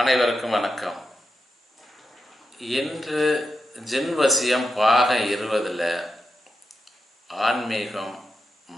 அனைவருக்கும் வணக்கம். இன்று ஜின்வசியம் பாகம் இருபதில் ஆன்மீகம்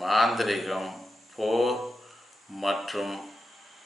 மாந்திரிகம் போர் மற்றும்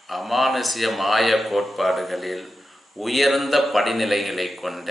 அமானுஷ்ய மாய கோட்பாடுகளில் உயர்ந்த படிநிலைகளை கொண்ட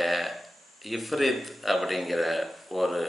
இஃப்ரித் அப்படிங்கிற ஒரு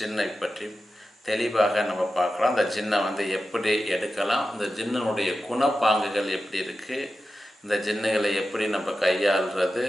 ஜின்னை பற்றி தெளிவாக நம்ம பார்க்கலாம். அந்த ஜின்னை வந்து எப்படி எடுக்கலாம்? இந்த ஜின்னனுடைய குணப்பாங்குகள் எப்படி இருக்குது இந்த ஜின்னுகளை எப்படி நம்ம கையாளுறது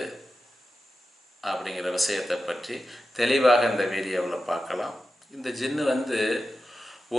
அப்படிங்கிற விஷயத்தை பற்றி தெளிவாக இந்த வீடியோவில் பார்க்கலாம். இந்த ஜின்னு வந்து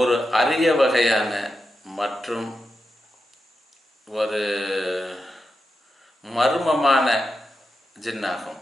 ஒரு அரிய வகையான மற்றும் ஒரு மர்மமான ஜின்னாகும்.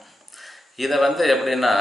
இதை வந்து எப்படின்னா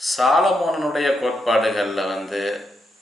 சாலமோனனுடைய கோட்பாடுகளில் வந்து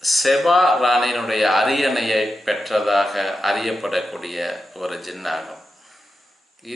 செபா ராணியினுடைய அரியணையை பெற்றதாக அறியப்படக்கூடிய ஒரு ஜின்னாகும்.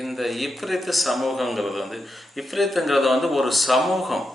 இந்த இப்ரித்து சமூகங்கிறது வந்து இப்ரித்துங்கிறது வந்து ஒரு சமூகம்.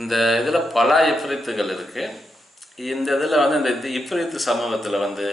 இந்த இதில் பல இப்ரித்துகள் இருக்குது இந்த இதில் வந்து இந்த இது இப்ரித்து சமூகத்தில் வந்து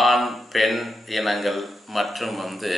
ஆண் பெண் இனங்கள் மற்றும் வந்து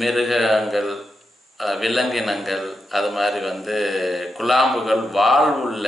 மிருகங்கள் விலங்கினங்கள் அது மாதிரி வந்து குழாம்புகள் வாழ்வுள்ள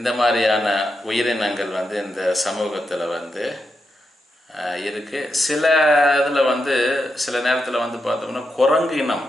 இந்த மாதிரியான உயிரினங்கள் வந்து இந்த சமூகத்தில் வந்து இருக்குது சில இதில் வந்து சில நேரத்தில் வந்து பார்த்தோம்னா குரங்கு இனம்.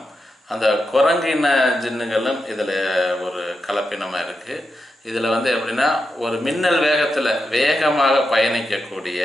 அந்த குரங்கு இன ஜின்னுகளும் இதில் ஒரு கலப்பினமாக இருக்குது இதில் வந்து எப்படின்னா ஒரு மின்னல் வேகத்தில் வேகமாக பயணிக்கக்கூடிய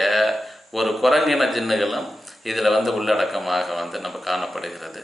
ஒரு குரங்கின ஜின்னுகளும் இதில் வந்து உள்ளடக்கமாக வந்து நம்ம காணப்படுகிறது.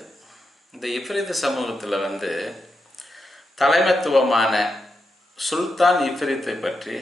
இந்த இஃப்ரீத் சமூகத்தில் வந்து தலைமைத்துவமான சுல்தான் இஃபரித்தை பற்றி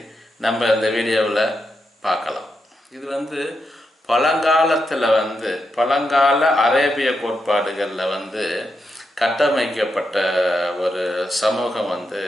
நம்ம இந்த வீடியோவில் பார்க்கலாம். இது வந்து பழங்காலத்தில் வந்து பழங்கால அரேபிய கோட்பாடுகளில் வந்து கட்டமைக்கப்பட்ட ஒரு சமூகம் வந்து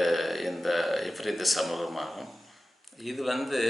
இந்த இஃப்ரித்து சமூகமாகும். இது வந்து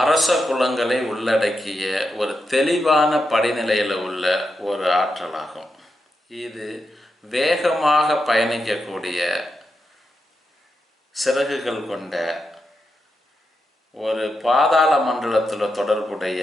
அரச குலங்களை உள்ளடக்கிய ஒரு தெளிவான படிநிலையில் உள்ள ஒரு ஆற்றலாகும். இது வேகமாக பயணிக்கக்கூடிய சிறகுகள் கொண்ட ஒரு பாதாள மண்டலத்தில் தொடர்புடைய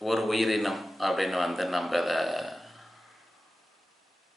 ஒரு உயிரினம் அப்படின்னு வந்து நம்ம இதை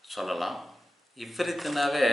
சொல்லலாம். இஃப்ரித்துனாவே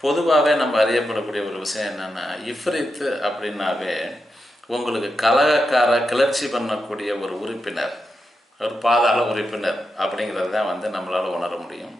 பொதுவாகவே நம்ம அறியப்படக்கூடிய ஒரு விஷயம் என்னென்னா இஃப்ரித்து அப்படின்னாவே உங்களுக்கு கலகக்கார கிளர்ச்சி பண்ணக்கூடிய ஒரு உறுப்பினர் ஒரு பாதாள உறுப்பினர் அப்படிங்கிறது தான் வந்து நம்மளால் உணர முடியும்.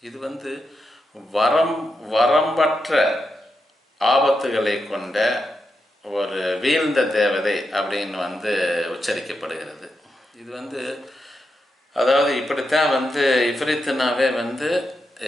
இது வந்து வரம் வரம்பற்ற ஆபத்துகளை கொண்ட ஒரு வீழ்ந்த தேவதை அப்படின்னு வந்து உச்சரிக்கப்படுகிறது. இது வந்து அதாவது இப்படித்தான் வந்து இஃப்ரித்துனாவே வந்து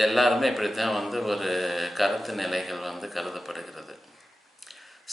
எல்லாருமே இப்படித்தான் வந்து ஒரு கருத்து நிலைகள் வந்து கருதப்படுகிறது.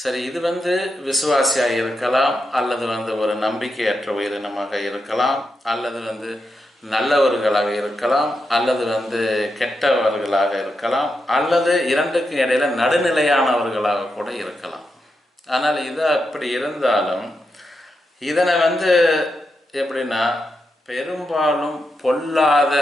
சரி இது வந்து விசுவாசியாக இருக்கலாம் அல்லது வந்து ஒரு நம்பிக்கையற்ற உயிரினமாக இருக்கலாம் அல்லது வந்து நல்லவர்களாக இருக்கலாம் அல்லது வந்து கெட்டவர்களாக இருக்கலாம் அல்லது இரண்டுக்கும் இடையில நடுநிலையானவர்களாக கூட இருக்கலாம். ஆனால் இது அப்படி இருந்தாலும் இதனை வந்து எப்படின்னா பெரும்பாலும் பொல்லாத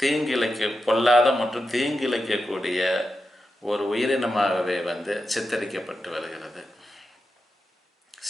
தீங்கிழைக்க பொல்லாத மற்றும் தீங்கிழைக்கக்கூடிய ஒரு உயிரினமாகவே வந்து சித்தரிக்கப்பட்டு வருகிறது.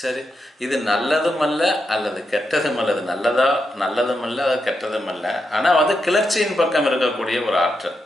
சரி. இது நல்லதும் அல்ல அல்லது கெட்டதும் அல்லது நல்லதா நல்லதும் அல்ல அது கெட்டதும் அல்ல. ஆனால் வந்து கிளர்ச்சியின் பக்கம் இருக்கக்கூடிய ஒரு ஆற்றல்.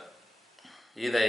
இதை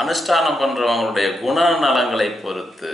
அனுஷ்டானம் பண்ணுறவங்களுடைய குணநலங்களை பொறுத்து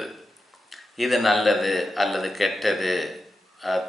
இது நல்லது அல்லது கெட்டது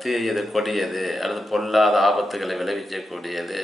தீயது கொடியது அல்லது பொல்லாத ஆபத்துகளை விளைவிக்கக்கூடியது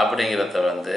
அப்படிங்கிறத வந்து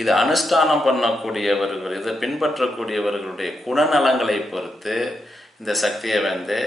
இது அனுஷ்டானம் பண்ணக்கூடியவர்கள் இதை பின்பற்றக்கூடியவர்களுடைய குணநலங்களை பொறுத்து இந்த சக்தியை வந்து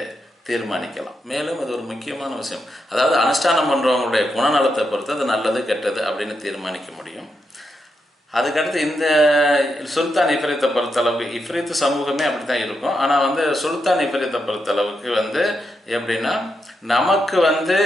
தீர்மானிக்கலாம். மேலும் இது ஒரு முக்கியமான விஷயம். அதாவது அனுஷ்டானம் பண்ணுறவங்களுடைய குணநலத்தை பொறுத்து அது நல்லது கெட்டது அப்படின்னு தீர்மானிக்க முடியும். அதுக்கடுத்து இந்த சுல்தான் இஃப்ரீத்தை பொறுத்தளவுக்கு இஃப்ரீத்து சமூகமே அப்படி தான் இருக்கும். ஆனால் வந்து சுல்தான் இஃப்ரீத்தை பொறுத்தளவுக்கு வந்து எப்படின்னா நமக்கு வந்து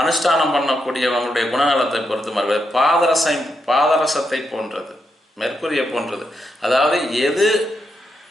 அனுஷ்டானம் பண்ணக்கூடியவங்களுடைய குணநலத்தை பொறுத்து மாதிரி பாதரசை பாதரசத்தை போன்றது மெர்க்குரியை போன்றது. அதாவது எது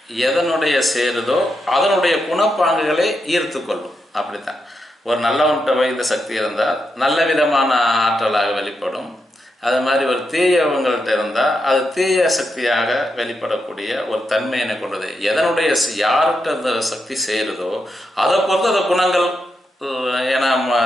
எதனுடைய சேருதோ அதனுடைய குணப்பாங்குகளை ஈர்த்து கொள்ளும் அப்படித்தான். ஒரு நல்லவன்கிட்ட போய் இந்த சக்தி இருந்தால் நல்ல விதமான ஆற்றலாக வெளிப்படும். அது மாதிரி ஒரு தீயவங்கள்ட்ட இருந்தால் அது தீய சக்தியாக வெளிப்படக்கூடிய ஒரு தன்மையினை கொண்டது. எதனுடைய யார்கிட்ட அந்த சக்தி சேருதோ அதை பொறுத்து அந்த குணங்கள் என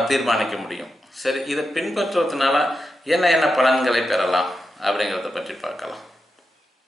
தீர்மானிக்க முடியும். சரி இதை பின்பற்றுவதனால என்ன என்ன பலன்களை பெறலாம் அப்படிங்கிறத பற்றி பார்க்கலாம்.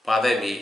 பதவி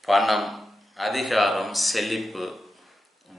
பணம் அதிகாரம் செழிப்பு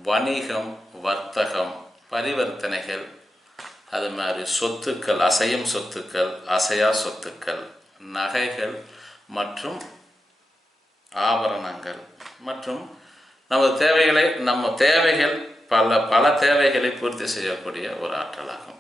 வணிகம் வர்த்தகம் பரிவர்த்தனைகள் அது மாதிரி சொத்துக்கள் அசையும் சொத்துக்கள் அசையா சொத்துக்கள் நகைகள் மற்றும் ஆபரணங்கள் மற்றும் நமது தேவைகளை நம்ம தேவைகள் பல பல தேவைகளை பூர்த்தி செய்யக்கூடிய ஒரு ஆற்றலாகும்.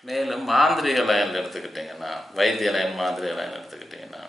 மேலும் மாந்திரிக லைன் எடுத்துக்கிட்டிங்கன்னா வைத்திய லைன் மாந்திரிக லைன் எடுத்துக்கிட்டிங்கன்னா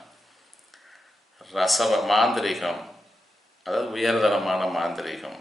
ரசவ மாந்திரிகம் அதாவது உயர்தரமான மாந்திரிகம்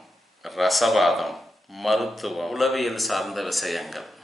ரசவாதம் மருத்துவம் உளவியல் சார்ந்த விஷயங்கள்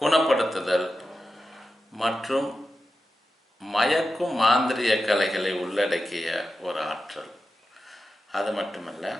குணப்படுத்துதல் மற்றும் மயக்கும் மாந்திரிய கலைகளை உள்ளடக்கிய ஒரு ஆற்றல். அது மட்டுமல்ல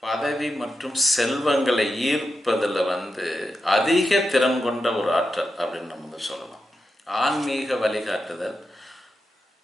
பதவி மற்றும் செல்வங்களை ஈர்ப்பதில் வந்து அதிக திறன் கொண்ட ஒரு ஆற்றல் அப்படின்னு நம்ம வந்து சொல்லலாம். ஆன்மீக வழிகாட்டுதல்.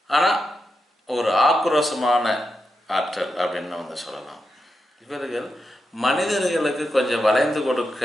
ஆனால் ஒரு ஆக்ரோஷமான ஆற்றல் அப்படின்னு வந்து சொல்லலாம். இவர்கள் மனிதர்களுக்கு கொஞ்சம் வளைந்து கொடுக்க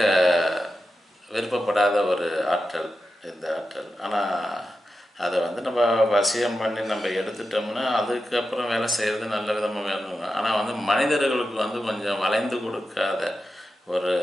விருப்பப்படாத ஒரு ஆற்றல் இந்த ஆற்றல். ஆனால் அதை வந்து நம்ம வசியம் பண்ணி நம்ம எடுத்துட்டோம்னா அதுக்கப்புறம் வேலை செய்கிறது நல்ல விதமாக வேணும் ஆனால் வந்து மனிதர்களுக்கு வந்து கொஞ்சம் வளைந்து கொடுக்காத ஒரு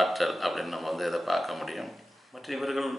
ஆற்றல் அப்படின்னு நம்ம வந்து இதை பார்க்க முடியும். மற்றும் இவர்கள்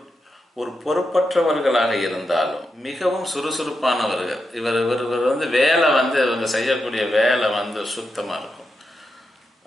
ஒரு பொறுப்பற்றவர்களாக இருந்தாலும் மிகவும் சுறுசுறுப்பானவர்கள். இவர் இவர் இவர் வந்து வேலை வந்து இவங்க செய்யக்கூடிய வேலை வந்து சுத்தமாக இருக்கும்.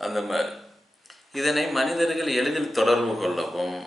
அந்த மாதிரி இதனை மனிதர்கள் எளிதில் தொடர்பு கொள்ளவும்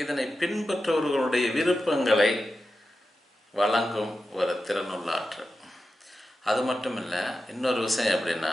இதனை பின்பற்றவர்களுடைய விருப்பங்களை வழங்கும் ஒரு திறனுள்ள ஆற்றல் அது மட்டும் இல்லை இன்னொரு விஷயம் எப்படின்னா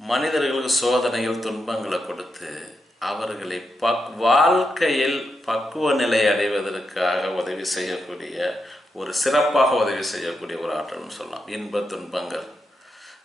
மனிதர்களுக்கு சோதனைகள் துன்பங்களை கொடுத்து அவர்களை பக் வாழ்க்கையில் பக்குவ நிலை அடைவதற்காக உதவி செய்யக்கூடிய ஒரு சிறப்பாக உதவி செய்யக்கூடிய ஒரு ஆற்றல்னு சொல்லலாம். இன்ப துன்பங்கள்.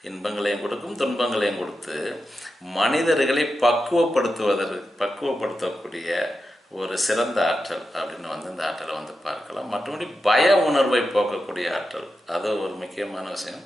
இன்பங்களையும் கொடுக்கும் துன்பங்களையும் கொடுத்து மனிதர்களை பக்குவப்படுத்துவதற்கு பக்குவப்படுத்தக்கூடிய ஒரு சிறந்த ஆற்றல் அப்படின்னு வந்து இந்த ஆற்றலை வந்து பார்க்கலாம். மற்றபடி பய உணர்வை போக்கக்கூடிய ஆற்றல். அது ஒரு முக்கியமான விஷயம்.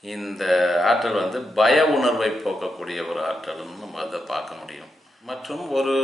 இந்த ஆற்றல் வந்து பய உணர்வை போக்கக்கூடிய ஒரு ஆற்றல்னு நம்ம அதை பார்க்க முடியும். மற்றும் ஒரு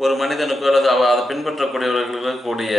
ஒரு மனிதனுக்கு அல்லது அவ அதை பின்பற்றக்கூடியவர்களுக்கு கூடிய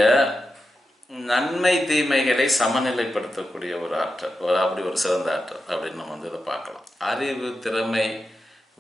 நன்மை தீமைகளை சமநிலைப்படுத்தக்கூடிய ஒரு ஆற்றல் ஒரு அப்படி ஒரு சிறந்த ஆற்றல் அப்படின்னு நம்ம வந்து இதை பார்க்கலாம். அறிவு திறமை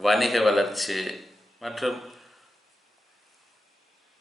வணிக வளர்ச்சி மற்றும்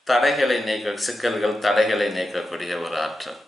தடைகளை நீக்க சிக்கல்கள் தடைகளை நீக்கக்கூடிய ஒரு ஆற்றல்.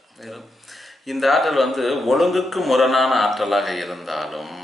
இந்த ஆற்றல் வந்து ஒழுங்குக்கு முரணான ஆற்றலாக இருந்தாலும்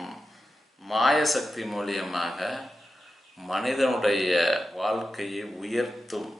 மாய சக்தி மூலியமாக மனிதனுடைய வாழ்க்கையை உயர்த்தும்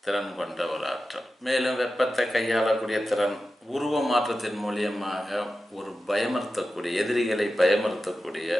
திறன் கொண்ட ஒரு ஆற்றல் மேலும் வெப்பத்தை கையாளக்கூடிய திறன் உருவ மாற்றத்தின் மூலியமாக ஒரு பயமர்த்தக்கூடிய எதிரிகளை பயமர்த்தக்கூடிய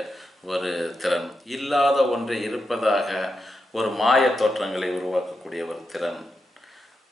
ஒரு திறன். இல்லாத ஒன்றை இருப்பதாக ஒரு மாய தோற்றங்களை உருவாக்கக்கூடிய ஒரு திறன்.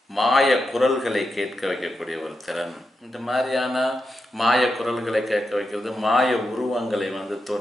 மாய குரல்களை கேட்க வைக்கக்கூடிய ஒரு திறன். இந்த மாதிரியான மாய குரல்களை கேட்க வைக்கிறது மாய உருவங்களை வந்து தோ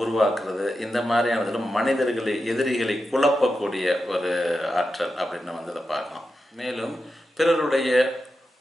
உருவாக்குறது. இந்த மாதிரியானதில் மனிதர்களை எதிரிகளை குழப்பக்கூடிய ஒரு ஆற்றல் அப்படின்னு வந்து இதை பார்க்கலாம் மேலும் பிறருடைய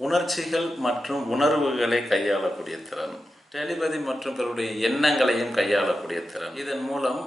உணர்ச்சிகள் மற்றும் உணர்வுகளை கையாளக்கூடிய திறன் டெலிபதி மற்றும் பிறருடைய எண்ணங்களையும் கையாளக்கூடிய திறன். இதன் மூலம்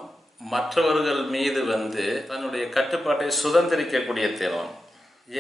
மற்றவர்கள் மீது வந்து தன்னுடைய கட்டுப்பாட்டை சுதந்திரிக்கக்கூடிய திறன்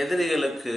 எதிரிகளுக்கு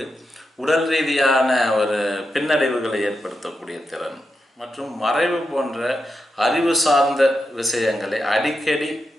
உடல் ரீதியான ஒரு பின்னடைவுகளை ஏற்படுத்தக்கூடிய திறன் மற்றும் மறைவு போன்ற அறிவு சார்ந்த விஷயங்களை அடிக்கடி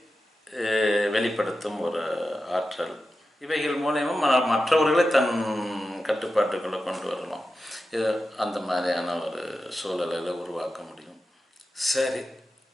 வெளிப்படுத்தும் ஒரு ஆற்றல். இவைகள் மூலயமா ம- மற்றவர்களை தன் கட்டுப்பாட்டுக்குள்ளே கொண்டு வரலாம் இது அந்த மாதிரியான ஒரு சூழலில் உருவாக்க முடியும். சரி.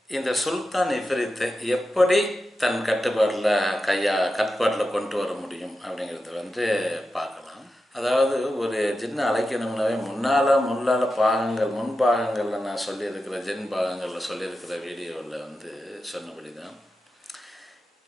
இந்த சுல்தான் இஃபரித்தை எப்படி தன் கட்டுப்பாட்டில் கையா கட்டுப்பாட்டில் கொண்டு வர முடியும் அப்படிங்கிறத வந்து பார்க்கலாம். அதாவது ஒரு ஜின்னை அழைக்கணும்னாவே முன்னால் முன்னால் பாகங்கள் முன் பாகங்களில் நான் சொல்லியிருக்கிற ஜென் பாகங்களில் சொல்லியிருக்கிற வீடியோவில் வந்து சொன்னபடி தான்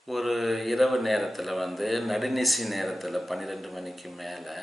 ஒரு இரவு நேரத்தில் வந்து நடுநிசி நேரத்தில் பன்னிரெண்டு மணிக்கு மேலே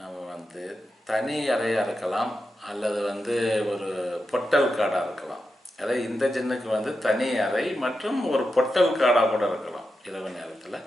நம்ம வந்து தனி அறையாக இருக்கலாம் அல்லது வந்து ஒரு பொட்டல் காடாக இருக்கலாம். அதாவது இந்த ஜின்னுக்கு வந்து தனி அறை மற்றும் ஒரு பொட்டல் காடாக கூட இருக்கலாம் இரவு நேரத்தில்.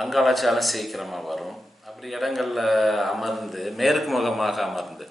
அங்காளாச்சாலும் சீக்கிரமாக வரும். அப்படி இடங்களில் அமர்ந்து மேற்கு முகமாக அமர்ந்து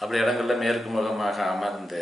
அப்படி இடங்களில் மேற்கு முகமாக அமர்ந்து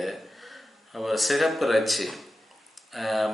சிகப்பு ரச்சி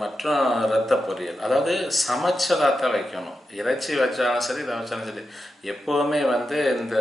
மற்றும் இரத்த பொரியல். அதாவது சமைச்சதாக தான் வைக்கணும். இறைச்சி வச்சாலும் சரி இதை வச்சாலும் சரி எப்போவுமே வந்து இந்த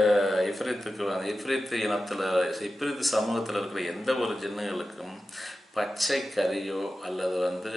இஃப்ரித்துக்கு வந்து இஃப்ரித்து இனத்தில் இஃப்ரித்து சமூகத்தில் இருக்கிற எந்த ஒரு ஜின்னுகளுக்கும் பச்சை கறியோ அல்லது வந்து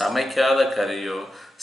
சமைக்காத கறியோ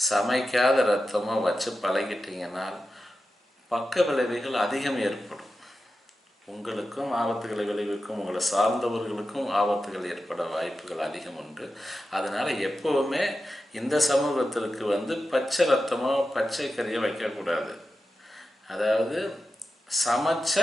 சமைக்காத ரத்தமோ வச்சு பழகிட்டீங்கன்னா பக்க விளைவுகள் அதிகம் ஏற்படும். உங்களுக்கும் ஆபத்துகளை விளைவிக்கும் உங்களை சார்ந்தவர்களுக்கும் ஆபத்துகள் ஏற்பட வாய்ப்புகள் அதிகம் உண்டு. அதனால் எப்போவுமே இந்த சமூகத்திற்கு வந்து பச்சை ரத்தமோ பச்சை கறியோ வைக்கக்கூடாது. அதாவது சமைச்ச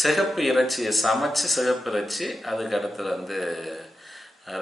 சிகப்பு இறைச்சியை சமைச்சு சிகப்பு இறைச்சி அதுக்கு அடுத்து வந்து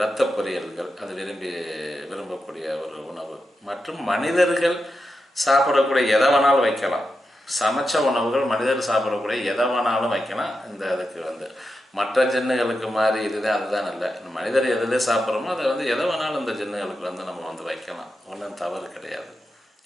ரத்த பொரியல்கள் அது விரும்பி விரும்பக்கூடிய ஒரு உணவு. மற்றும் மனிதர்கள் சாப்பிடக்கூடிய எதை வேணாலும் வைக்கலாம். சமைச்ச உணவுகள் மனிதர் சாப்பிடக்கூடிய எதை வேணாலும் வைக்கலாம். இந்த அதுக்கு வந்து மற்ற ஜின்னுகளுக்கு மாதிரி இதுதான் அதுதான் இல்லை. மனிதர் எதில் சாப்பிட்றோமோ அதை வந்து எதை வேணாலும் இந்த ஜின்னுகளுக்கு வந்து நம்ம வந்து வைக்கலாம். ஒன்றும் தவறு கிடையாது.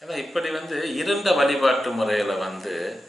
ஏன்னா இப்படி வந்து இரண்ட வழிபாட்டு முறையில் வந்து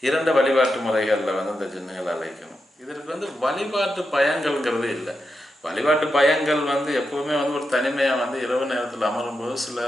இரண்ட வழிபாட்டு முறைகளில் வந்து இந்த ஜின்னுகளை அழைக்கணும். இதற்கு வந்து வழிபாட்டு பயங்கள்ங்கிறது இல்லை. வழிபாட்டு பயங்கள் வந்து எப்பவுமே வந்து ஒரு தனிமையாக வந்து இரவு நேரத்தில் அமரும்போது சில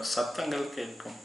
சத்தங்கள் கேட்கும்.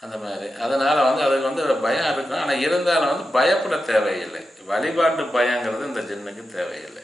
அந்த மாதிரி. அதனால் வந்து அதுக்கு வந்து பயம் இருக்கும் ஆனால் இருந்தாலும் வந்து பயப்பட தேவையில்லை. வழிபாட்டு பயங்கிறது இந்த ஜின்னுக்கு தேவையில்லை.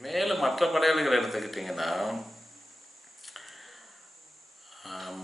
மேலும் மற்ற படையல்கள் எடுத்துக்கிட்டிங்கன்னா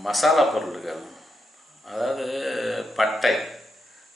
மசாலா பொருள்கள். அதாவது பட்டை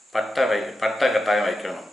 பட்டை வை பட்டை கட்டாயம் வைக்கணும்.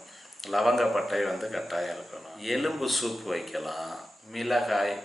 லவங்கப்பட்டை வந்து கட்டாயம் இருக்கணும். எலும்பு சூப்பு வைக்கலாம். மிளகாய்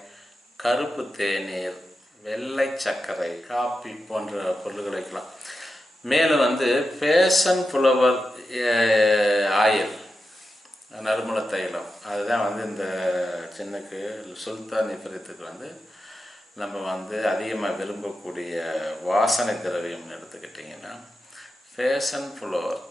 கருப்பு தேநீர் வெள்ளை சர்க்கரை காப்பி போன்ற பொருள்கள் வைக்கலாம். மேலும் வந்து பேஷன் புலவர் ஆயில் நறுமண தைலம். அதுதான் வந்து இந்த சின்னக்கு சுல்தான் இஃபரித்துக்கு வந்து நம்ம வந்து அதிகமாக விரும்பக்கூடிய வாசனை திரவியம் எடுத்துக்கிட்டிங்கன்னா ஃபேஷன் ஃப்ளோர்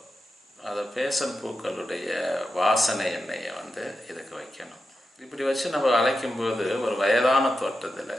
அதை பேசன் பூக்களுடைய வாசனை எண்ணெயை வந்து இதுக்கு வைக்கணும்? இப்படி வச்சு நம்ம அழைக்கும்போது ஒரு வயதான தோட்டத்தில்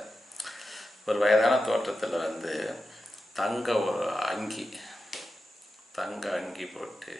ஒரு வயதான தோட்டத்தில் வந்து தங்க ஒரு அங்கி தங்க அங்கி போட்டு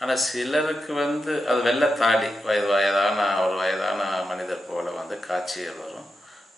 ஆனால் சிலருக்கு வந்து அது வெள்ளை தாடி வயது வயதான ஒரு வயதான மனிதர் போல வந்து காட்சிகள் வரும்.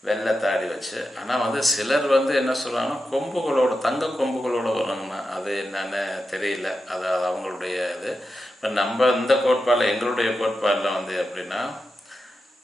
வெள்ளை தாடி வச்சு. ஆனால் வந்து சிலர் வந்து என்ன சொல்கிறாங்கன்னா கொம்புகளோட தங்க கொம்புகளோட வருங்கண்ணா அது என்னன்னு தெரியல. அது அது அவங்களுடைய இது. இப்போ நம்ம இந்த கோட்பாடில் எங்களுடைய கோட்பாடில் வந்து எப்படின்னா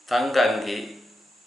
தங்க அங்கி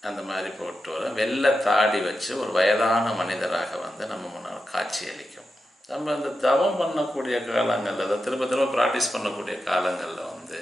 அந்த மாதிரி போட்டு வர வெள்ளை தாடி வச்சு ஒரு வயதான மனிதராக வந்து நம்ம முன்னால் காட்சி அளிக்கும் நம்ம இந்த தவம் பண்ணக்கூடிய காலங்களில் அதை திரும்ப திரும்ப ப்ராக்டிஸ் பண்ணக்கூடிய காலங்களில் வந்து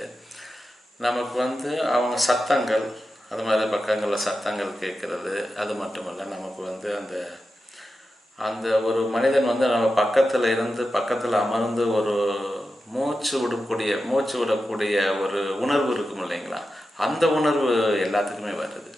நமக்கு வந்து அவங்க சத்தங்கள் அது மாதிரி பக்கங்களில் சத்தங்கள் கேட்குறது. அது மட்டுமல்ல நமக்கு வந்து அந்த அந்த ஒரு மனிதன் வந்து நம்ம பக்கத்தில் இருந்து பக்கத்தில் அமர்ந்து ஒரு மூச்சு விடக்கூடிய மூச்சு விடக்கூடிய ஒரு உணர்வு இருக்கும் இல்லைங்களா? அந்த உணர்வு எல்லாத்துக்குமே வருது.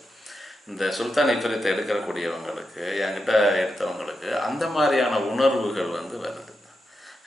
இந்த சுல்தான் இஃபரித்தை எடுக்கக்கூடியவங்களுக்கு என்கிட்ட எடுத்தவங்களுக்கு அந்த மாதிரியான உணர்வுகள் வந்து வருது.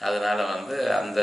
அதனால் வந்து அந்த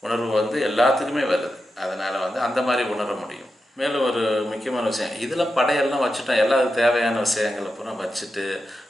உணர்வு வந்து எல்லாத்துக்குமே வருது. அதனால் வந்து அந்த மாதிரி உணர முடியும். மேலும் ஒரு முக்கியமான விஷயம். இதில் படையெல்லாம் வச்சுட்டோம் எல்லா தேவையான விஷயங்களை பூரா வச்சுட்டு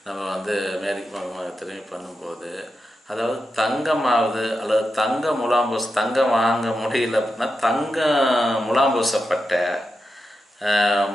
நம்ம வந்து மேரிக்கு பக்கமாக திரும்பி பண்ணும்போது அதாவது தங்கமாவது அல்லது தங்க முலாம்பூஸ் தங்கம் வாங்க முடியல அப்படின்னா தங்க முலாம்பூசப்பட்ட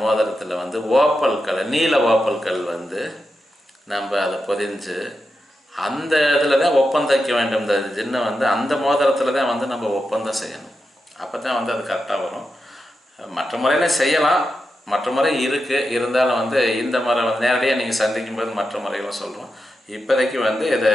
மோதிரத்தில் வந்து ஓப்பல் கல் நீல ஓப்பல் கல் வந்து நம்ம அதை பொதிஞ்சு அந்த இதில் தான் ஒப்பந்தம் வைக்க வேண்டும். இந்த ஜின்னை வந்து அந்த மோதிரத்தில் தான் வந்து நம்ம ஒப்பந்தம் செய்யணும். அப்போ தான் வந்து அது கரெக்டாக வரும். மற்ற முறையில் செய்யலாம். மற்ற முறை இருக்குது இருந்தாலும் வந்து இந்த முறை வந்து நேரடியாக நீங்கள் சந்திக்கும் போது மற்ற முறைகளும் சொல்கிறோம் இப்போதைக்கு வந்து இதை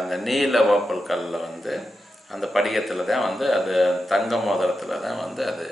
அந்த நீல ஓப்பல் கல்லில் வந்து அந்த படிகத்தில் தான் வந்து அது தங்க மோதிரத்தில் தான் வந்து அது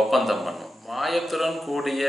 ஒப்பந்தம் பண்ணும். மாயத்துடன் கூடிய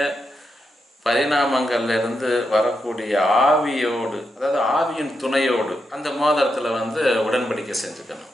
பரிணாமங்கள்லேருந்து வரக்கூடிய ஆவியோடு அதாவது ஆவியின் துணையோடு அந்த மோதிரத்தில் வந்து உடன்படிக்கை செஞ்சுக்கணும்.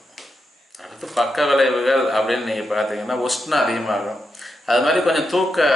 அடுத்து பக்க விளைவுகள் அப்படின்னு நீங்கள் பார்த்தீங்கன்னா உஷ்ணம் அதிகமாகும். அது மாதிரி கொஞ்சம் தூக்க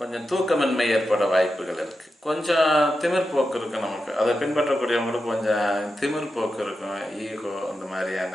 கொஞ்சம் தூக்கமின்மை ஏற்பட வாய்ப்புகள் இருக்குது கொஞ்சம் திமிர் போக்கு இருக்குது நமக்கு. அதை பின்பற்றக்கூடியவங்களுக்கு கொஞ்சம் திமிர் போக்கு இருக்கும். ஈகோ அந்த மாதிரியான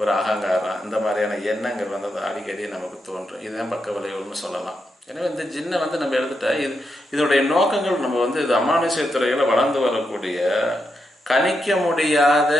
ஒரு அகங்காரம் இந்த மாதிரியான எண்ணங்கள் வந்து அது அடிக்கடி நமக்கு தோன்றும். இதுதான் பக்க விளைவுகள்னு சொல்லலாம். எனவே இந்த ஜின்னை வந்து நம்ம எடுத்துட்டா இது இதோடைய நோக்கங்கள் நம்ம வந்து இது அமானுஷ்ய துறையில் வளர்ந்து வரக்கூடிய கணிக்க முடியாத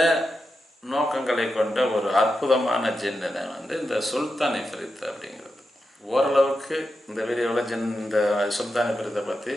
நோக்கங்களை கொண்ட ஒரு அற்புதமான ஜின்னனை வந்து இந்த சுல்தான் இஃபரித் அப்படிங்கிறது. ஓரளவுக்கு இந்த வீடியோவில் ஜின் இந்த சுல்தான் இஃபரித்தை பற்றி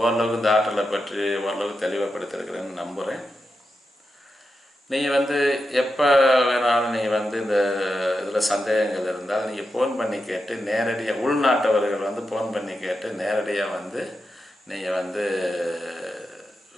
ஓரளவுக்கு இந்த ஆற்றலை பற்றி ஓரளவுக்கு தெளிவுபடுத்திருக்கிறேன்னு நம்புகிறேன் நீங்கள் வந்து எப்போ வேணாலும் நீங்கள் வந்து இந்த இதில் சந்தேகங்கள் இருந்தால் நீங்கள் ஃபோன் பண்ணி கேட்டு நேரடியாக உள்நாட்டவர்கள் வந்து ஃபோன் பண்ணி கேட்டு நேரடியாக வந்து நீங்கள் வந்து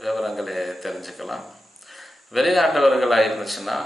விவரங்களை தெரிஞ்சுக்கலாம். வெளிநாட்டவர்களாக இருந்துச்சுன்னா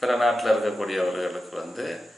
பிற நாட்டில் இருக்கக்கூடியவர்களுக்கு வந்து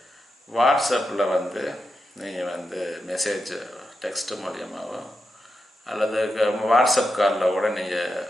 வாட்ஸ்அப்பில் வந்து நீங்கள் வந்து மெசேஜ் டெக்ஸ்ட் மூலியமாகவும் அல்லது க- வாட்ஸ்அப் காலில் கூட நீங்கள்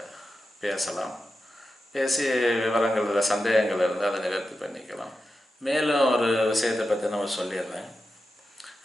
பேசலாம். பேசி விவரங்கள் இதில் சந்தேகங்கள் இருந்தால் அதை நிவர்த்தி பண்ணிக்கலாம். மேலும் ஒரு விஷயத்தை பற்றி நான் சொல்லிடுறேன்.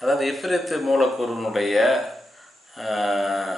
அதாவது இஃப்ரித்து மூலக்கூறினுடைய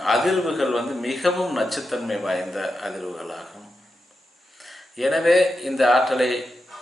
அதிர்வுகள் வந்து மிகவும் நச்சுத்தன்மை வாய்ந்த அதிர்வுகளாகும். எனவே இந்த ஆற்றலை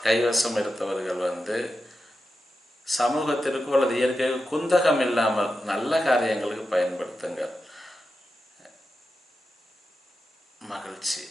கைவசம் எடுத்தவர்கள் வந்து சமூகத்திற்கோ அல்லது இயற்கைக்கு குந்தகம் இல்லாமல் நல்ல காரியங்களுக்கு பயன்படுத்துங்கள். மகிழ்ச்சி.